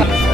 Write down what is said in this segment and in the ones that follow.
Bye.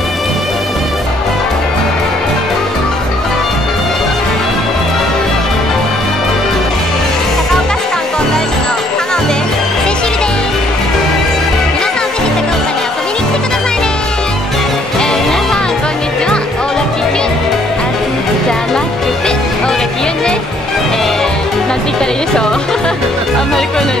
しょ あんまりこういうのに